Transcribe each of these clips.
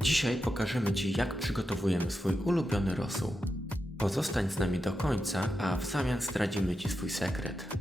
Dzisiaj pokażemy Ci, jak przygotowujemy swój ulubiony rosół. Pozostań z nami do końca, a w zamian zdradzimy Ci swój sekret.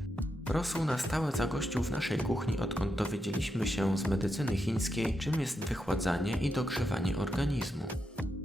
Rosół na stałe zagościł w naszej kuchni, odkąd dowiedzieliśmy się z medycyny chińskiej, czym jest wychładzanie i dogrzewanie organizmu.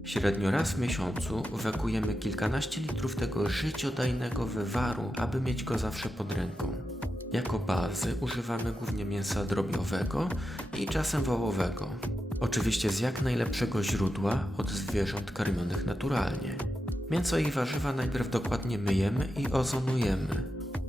Średnio raz w miesiącu wekujemy kilkanaście litrów tego życiodajnego wywaru, aby mieć go zawsze pod ręką. Jako bazy używamy głównie mięsa drobiowego i czasem wołowego. Oczywiście z jak najlepszego źródła od zwierząt karmionych naturalnie. Mięso i warzywa najpierw dokładnie myjemy i ozonujemy.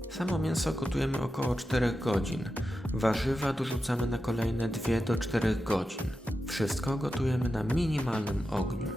Samo mięso gotujemy około 4 godzin. Warzywa dorzucamy na kolejne 2 do 4 godzin. Wszystko gotujemy na minimalnym ogniu.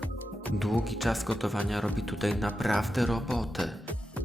Długi czas gotowania robi tutaj naprawdę robotę.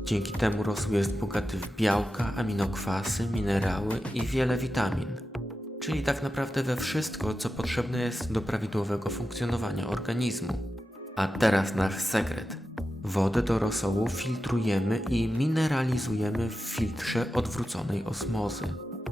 Dzięki temu rosół jest bogaty w białka, aminokwasy, minerały i wiele witamin. Czyli tak naprawdę we wszystko, co potrzebne jest do prawidłowego funkcjonowania organizmu. A teraz nasz sekret. Wodę do rosołu filtrujemy i mineralizujemy w filtrze odwróconej osmozy.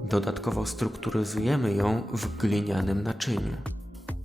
Dodatkowo strukturyzujemy ją w glinianym naczyniu.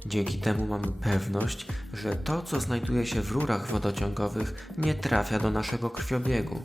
Dzięki temu mamy pewność, że to, co znajduje się w rurach wodociągowych, nie trafia do naszego krwiobiegu.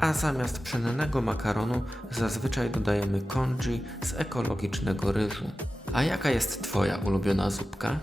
A zamiast pszennego makaronu zazwyczaj dodajemy congee z ekologicznego ryżu. A jaka jest Twoja ulubiona zupka?